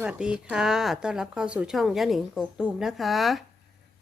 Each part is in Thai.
สวัสดีค่ะ ต้อนรับเข้าสู่ช่องยะหนิงกกตูมนะคะ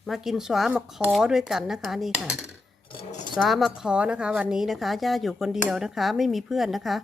มากินสวามะคอด้วยกันนะคะนี่ค่ะสวามะคอนะคะ วันนี้นะคะย่าอยู่คนเดียวนะคะ ไม่มีเพื่อนนะคะ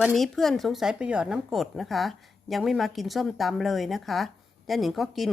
วันนี้เพื่อนสงสัยไปหยอดน้ำกดนะคะ ยังไม่มากินส้มตำเลยนะคะย่าหนิงก็กิน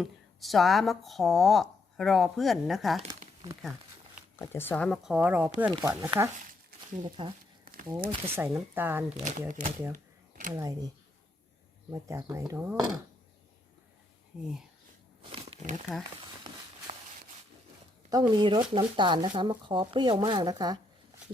สวามะคอรอเพื่อนนะคะนี่ค่ะ ก็จะสวามะคอรอเพื่อนก่อนนะคะนี่นะคะโอ้จะใส่น้ำตาลเดี๋ยวเดี๋ยวเดี๋ยวเดี๋ยวอะไรนี่ มาจากไหนเนาะนี่เดี๋ยวนะคะ ต้องมีรสน้ำตาลนะคะมะขอเปรี้ยวมากนะคะ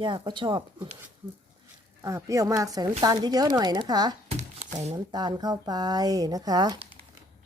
ย่าก็ชอบอ่าเปรี้ยวมากใส่น้ำตาลเยอะๆหน่อยนะคะ ใส่น้ำตาลเข้าไปนะคะ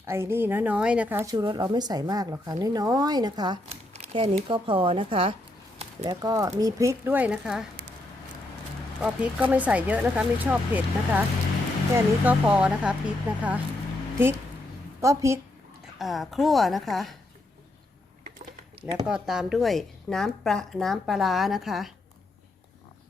ไอ้นี่น้อยๆนะคะ ชูรสเราไม่ใส่มากหรอกค่ะน้อยๆนะคะ แค่นี้ก็พอนะคะ แล้วก็มีพริกด้วยนะคะก็พริกก็ไม่ใส่เยอะนะคะ ไม่ชอบเผ็ดนะคะ แค่นี้ก็พอนะคะพริกนะคะพริกก็พริกครัวนะคะ แล้วก็ตามด้วยน้ำปลาน้ำปลานะคะ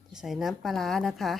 จะใส่น้ำปลานะคะ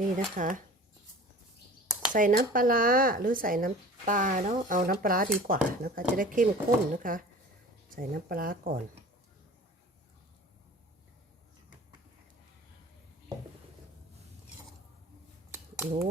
นี่นะคะ ใส่น้ำปลาหรือใส่น้ำปลาเนาะเอาน้ำปลาดีกว่านะคะ จะได้เข้มข้นนะคะ ใส่น้ำปลาก่อน โอ้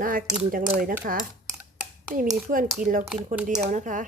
น่ากินจังเลยนะคะ ไม่มีเพื่อนกินเรากินคนเดียวนะคะ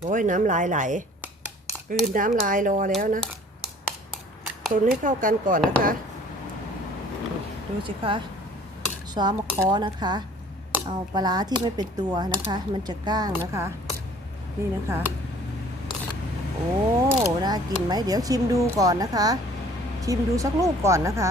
โอ้ยน้ำลายไหลกลืนน้ำลายรอแล้วนะคนให้เข้ากันก่อนนะคะ ดูสิคะซอสมะคอนะคะ เอาปลาร้าที่ไม่เป็นตัวนะคะ มันจะก้างนะคะ นี่นะคะ โอ้ น่ากินไหม เดี๋ยวชิมดูก่อนนะคะ ชิมดูสักลูกก่อนนะคะ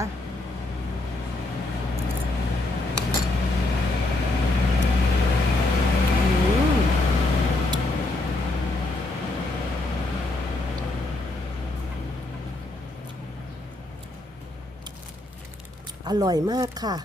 อร่อยมากค่ะ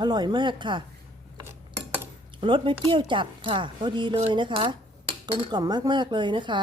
อร่อยมากค่ะ รสไม่เปรี้ยวจัดค่ะก็ดีเลยนะคะ กลมกล่อมมาก ๆ เลยนะคะ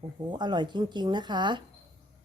โอ้โห อร่อยจริง ๆ นะคะ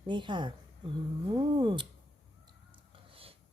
นี่ค่ะ อื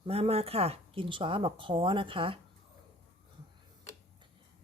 มามาค่ะ กินสวาหมักคอนะคะ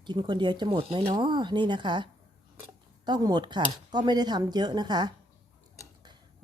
กินคนเดียวจะหมดไหมเนาะนี่นะคะ ต้องหมดค่ะ ก็ไม่ได้ทำเยอะนะคะ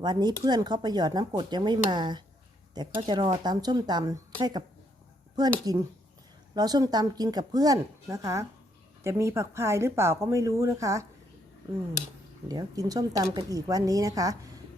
วันนี้เพื่อนเขาไปหยอดน้ำกดยังไม่มา แต่ก็จะรอตำส้มตำให้กับเพื่อนกิน รอส้มตำกินกับเพื่อนนะคะ จะมีผักพายหรือเปล่าก็ไม่รู้นะคะ อืม เดี๋ยวกินส้มตำกันอีกวันนี้นะคะ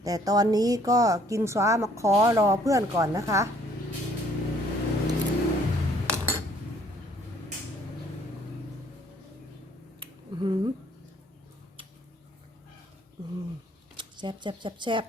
แต่ตอนนี้ก็กินสวามาคอรอเพื่อนก่อนนะคะ อือหืออืมแซ่บแซ่บแซ่บแซ่บ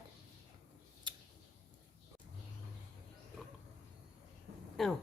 อ้าว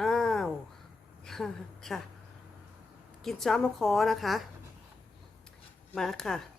อ้าว ค่ะ กินซอสมะคอนะคะ มาค่ะ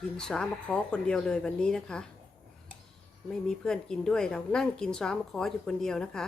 กินซอสมะคอคนเดียวเลยวันนี้นะคะ ไม่มีเพื่อนกินด้วยเรานั่งกินซอสมะคออยู่คนเดียวนะคะ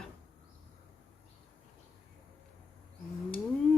อื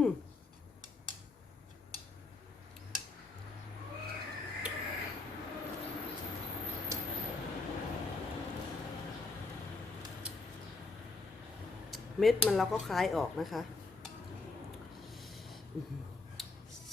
มเม็ดมันเราก็คลายออกนะคะ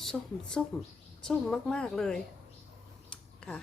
ส้มส้มส้มมาก ๆ เลย ค่ะ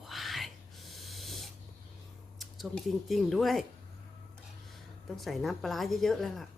ว้าย ส้มจริง ๆ ด้วย ต้องใส่น้ำปลาเยอะ ๆ แล้วล่ะ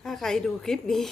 ถ้าใครดูคลิปนี้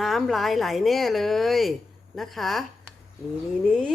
น้ำลายไหลแน่เลยนะคะ นี่นี่นี่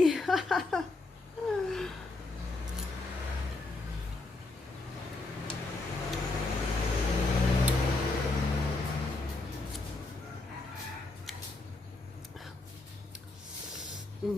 อื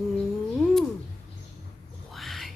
มว้าย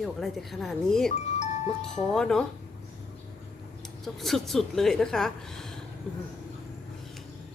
เกี่ยวอะไรจะขนาดนี้มะคอเนาะจบสุดๆเลยนะคะ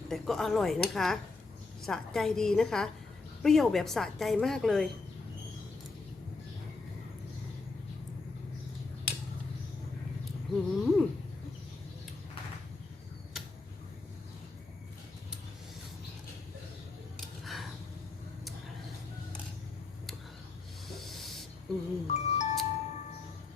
แต่ก็อร่อยนะคะ สะใจดีนะคะ เปรี้ยวแบบสะใจมากเลยอืม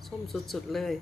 ส้มสุดๆเลย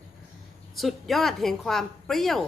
สุดยอดแห่งความเปรี้ยว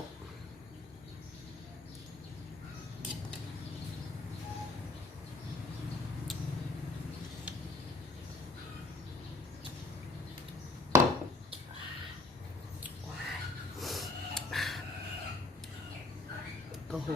โอ้โห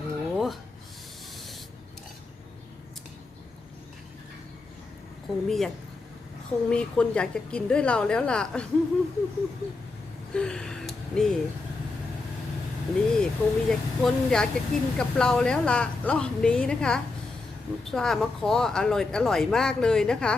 คงมีอยาก งมีคนอยากจะกินด้วยเราแล้วล่ะ นี่ นี่คงมีคนอยากจะกินกับเราแล้วล่ะ รอบนี้นะคะชามะขออร่อยอร่อยมากเลยนะคะ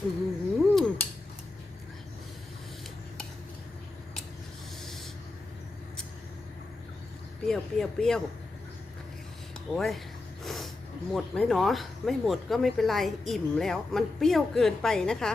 เปรี้ยวเปรี้ยวเปรี้ยวโอ้ยหมดไหมเนาะไม่หมดก็ไม่เป็นไรอิ่มแล้ว มันเปรี้ยวเกินไปนะคะ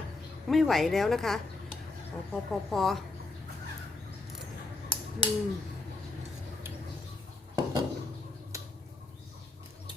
ไม่ไหวแล้วนะคะพอพอพอพออืม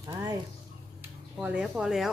ไปพอแล้วพอแล้ว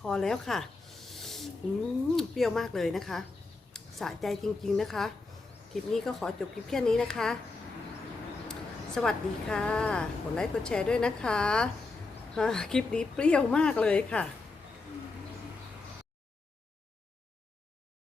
พอแล้วค่ะ อืมเปรี้ยวมากเลยนะคะ สะใจจริง ๆนะคะ คลิปนี้ก็ขอจบคลิปแค่นี้นะคะ สวัสดีค่ะ กดไลค์กดแชร์ด้วยนะคะ คลิปนี้เปรี้ยวมากเลยค่ะ